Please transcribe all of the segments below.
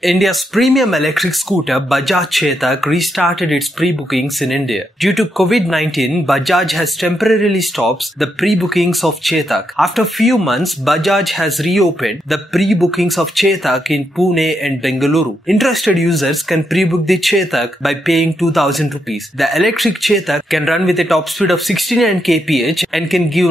India's premium electric scooter Bajaj Chetak restarted its pre-bookings in India. Due to COVID-19, Bajaj has temporarily stopped the pre-bookings of Chetak. After few months, Bajaj has reopened the pre-bookings of Chetak in Pune and Bengaluru. Interested users can pre-book the Chetak by paying 2000 rupees. The electric Chetak can run with a top speed of 69 kph and can give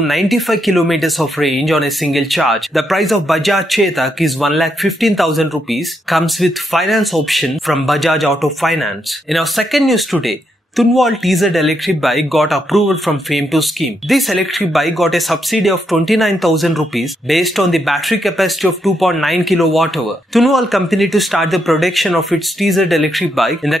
95 kilometers of range on a single charge. The price of Bajaj Chetak is 1,15,000 rupees, comes with finance option from Bajaj Auto Finance. In our second news today, Tunwal TZ electric bike got approval from FAME 2 scheme. This electric bike got a subsidy of 29,000 rupees based on the battery capacity of 2.9 kilowatt hour. Tunwal company to start the production of its TZ electric bike in the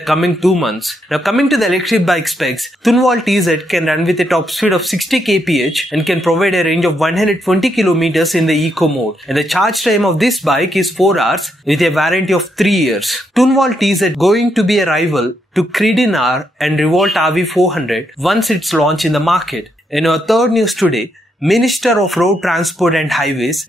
coming two months. Now coming to the electric bike specs, Tunwal TZ can run with a top speed of 60 kph and can provide a range of 120 kilometers in the eco mode. And the charge time of this bike is 4 hours with a warranty of 3 years. Tunwal TZ going to be a rival to Credin R and Revolt RV400 once it's launched in the market. In our third news today, Minister of Road Transport and Highways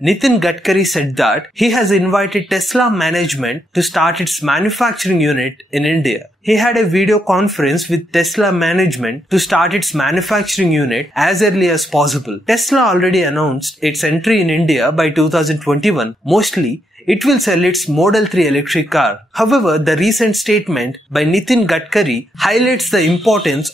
Nitin Gadkari said that he has invited Tesla management to start its manufacturing unit in India. He had a video conference with Tesla management to start its manufacturing unit as early as possible. Tesla already announced its entry in India by 2021, mostly it will sell its Model 3 electric car. However, the recent statement by Nitin Gadkari highlights the importance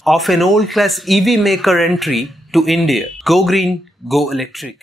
of an old class EV maker entry to India. Go green, go electric.